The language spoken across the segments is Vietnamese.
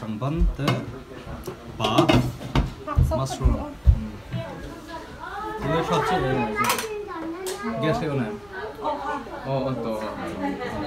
chẳng bắn tới bá mushroom 이거 셔츠 게세요네 어 어떠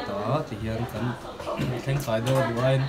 đó thì hiện cần thanh sải đâu đủ anh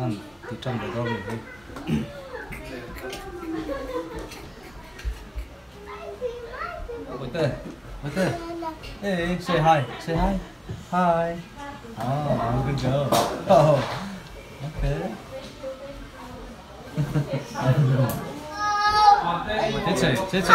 ăn thì trăm để đâu mình Wait there, wait there. Hey, say hi, say hi. Hi. Oh, good girl. Oh, Ecce, ecce,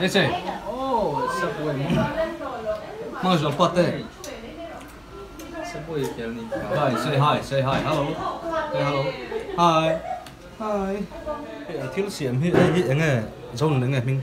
ecce. Oh, subway. Možda pate. Subway je pjelnik. Hi, say hi, say hi, hello. Say hello. Hi. Hi. Thiếu xiêm hi, hi anh nghe, zone anh nghe mình.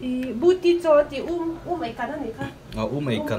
Thì booty cho thì u u mấy cái đó này cả. Ờ um mấy cái.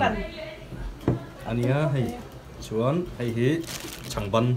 Anh nhá, hay chuẩn, hay hi, chẳng bận,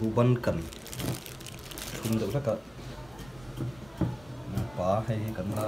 bu bận cần tumdawlaka pa hay kanna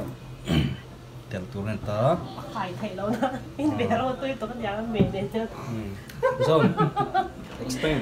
tel turen ta khai thai lo na in bero tu to kan yang me de cha so explain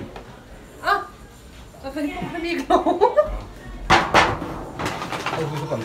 ah ta phải phải mi go ô cứ còn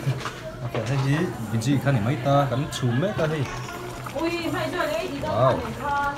ok thế gì? Bình gì khăn này mấy ta? Cắm chùm mấy ta thì ui mày cho đấy thì đâu mà để kho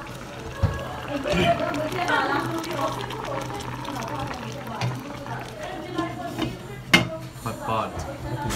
hotpot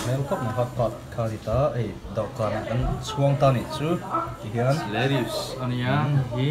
mel kok na hotpot kalita Eh, dok karena kan suang tani chu ihian ini anu ya. hi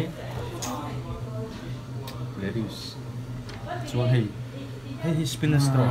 lettuce chuan hei. Hei hi spinach hmm, tro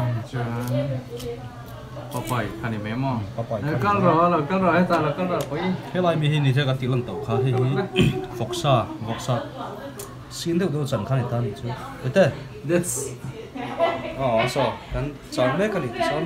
papai khani memo. Papai eh, kan ro la kan ro eta la kan ro koi helai mi hi ni jaga tilang tau. Kha hi foksa foksa sin deu do chan tani chu ete that's Oh, so kan soal mereka nih, soal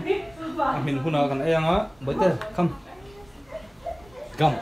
amin huna kan eh ah, betul, come, gum,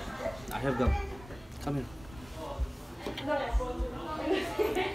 I have gum, come here.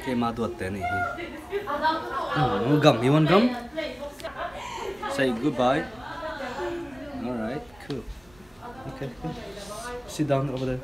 Okay, madu at ten. Hmm, gum, iwan want gum? Say goodbye. alright, cool. Okay, cool. sit down over there.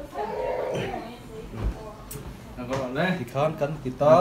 Nah, kalau kan kita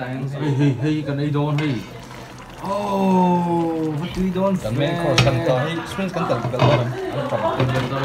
tang. Hey hey hey kan don hey oh what do you don kan men kor kan ta hey sprint kan ta kan ta kan ta kan ta kan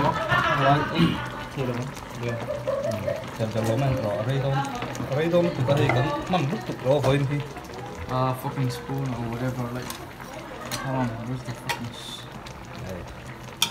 ta kan ta lo man ro rei don rei don tu ta hey kan man buk tu ro hoin hi ah fucking spoon or whatever like hold on where's the fucking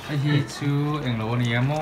hi chu eng lo ni amo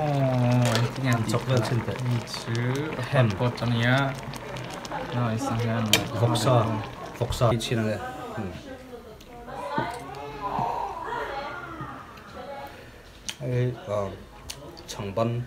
ai ti ngan chok lên xin te hi chu hem pot ania no it's not ham Voksa. Foksa chin ang ai ờ chẳng ban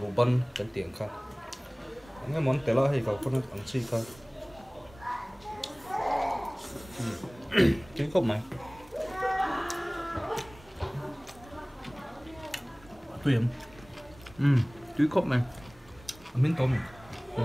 bu ban kan tiang kha ang mon tela hay ka kon ang chi kha cái cốc mày tuyển ừ túi cốc này. Miếng tôm ừ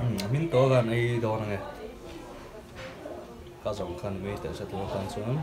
ừ, miếng tôm gần ai đó nè các dòng khăn với tự sẽ tua khăn xuống.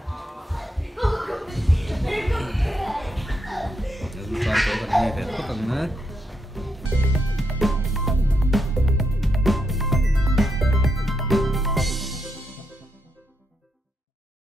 Ừ, chúng ta có gần có cần nữa